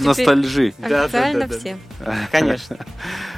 Ностальжи. Да, да, официально все. Конечно.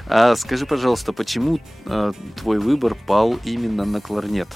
А скажи, пожалуйста, почему э, твой выбор пал именно на кларнет?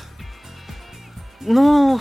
Ну,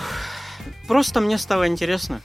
просто мне стало интересно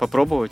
попробовать.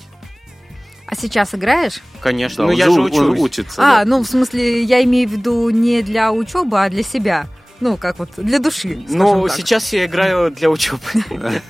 А сейчас играешь? Конечно, Да, ну он я же же у- он учусь. учится. А, ну, в смысле, я имею в виду не для учебы, а для себя. Ну, как вот, для души, Ну, так. сейчас я играю для учебы.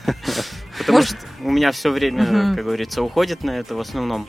Потому Может- что у меня все время, как говорится, уходит на это в основном.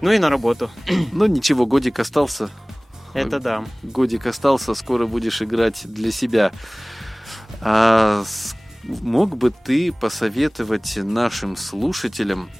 Ну и на работу. Ну ничего, годик остался. Это да. Годик остался, скоро будешь играть для себя. А мог бы ты посоветовать нашим слушателям,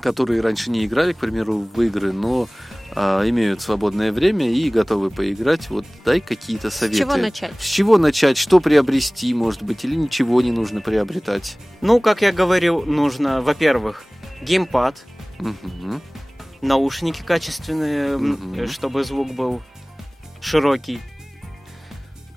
которые раньше не играли, к примеру, в игры, но а, имеют свободное время и готовы поиграть, вот дай какие-то С советы. чего начать? С чего начать? Что приобрести, может быть, или ничего не нужно приобретать? Ну, как я говорил, нужно, во-первых, геймпад, Мгм. наушники качественные, э, чтобы звук был широкий.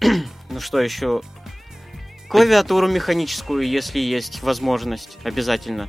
ну что еще? Клавиатуру механическую, если есть возможность, обязательно.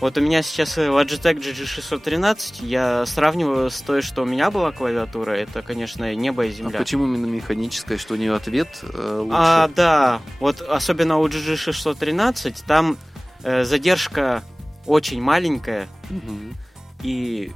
Вот у меня сейчас э, Logitech GG613, я сравниваю с той, что у меня была клавиатура, это, конечно, небо и А земля. почему именно механическая, что у нее ответ э, лучше? А, да, вот особенно у GG613, там э, задержка очень маленькая, Мгм. и,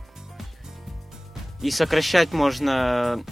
и сокращать можно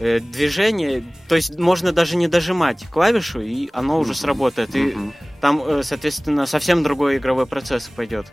э, движение, то есть можно даже не дожимать клавишу, и оно уже Мгм. сработает. И Мгм. там, э, соответственно, совсем другой игровой процесс пойдет.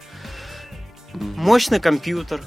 Мгм. Мощный компьютер.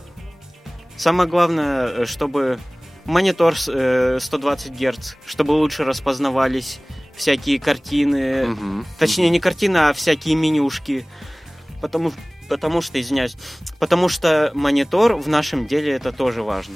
Самое главное, э, чтобы монитор э, 120 Гц, чтобы лучше распознавались всякие картины, Мгм. Точнее, не картина, а всякие менюшки. Потому, потому что, извиняюсь, потому что монитор в нашем деле это тоже важно.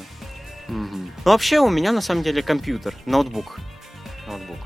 Но вообще у меня на самом деле компьютер, ноутбук. Ноутбук.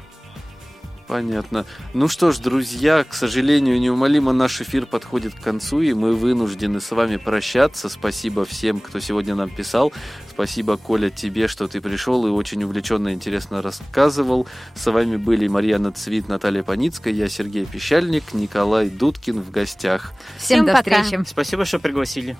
Понятно. Ну что ж, друзья, к сожалению, неумолимо наш эфир подходит к концу, и мы вынуждены с вами прощаться. Спасибо всем, кто сегодня нам писал. Спасибо, Коля, тебе, что ты пришел и очень увлеченно и интересно рассказывал. С вами были Марьяна Цвит, Наталья Паницкая, я Сергей Пещальник, Николай Дудкин в гостях. Всем, Всем до пока. встречи. Спасибо, что пригласили.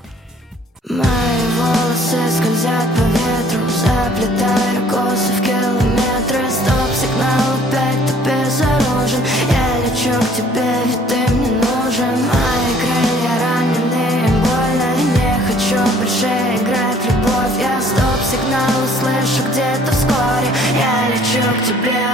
Мои волосы скользят по Заплетая косы в километры. Стоп-сигнал опять ты безоружен. Я лечу к тебе, ведь ты мне нужен. Мои крылья ранены, им больно не хочу больше играть в любовь. Я стоп-сигнал услышу где-то вскоре. Я лечу к тебе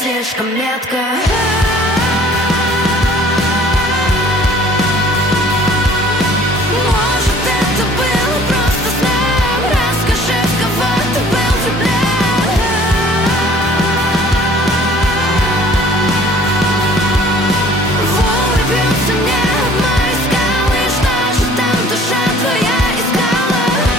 слишком метко.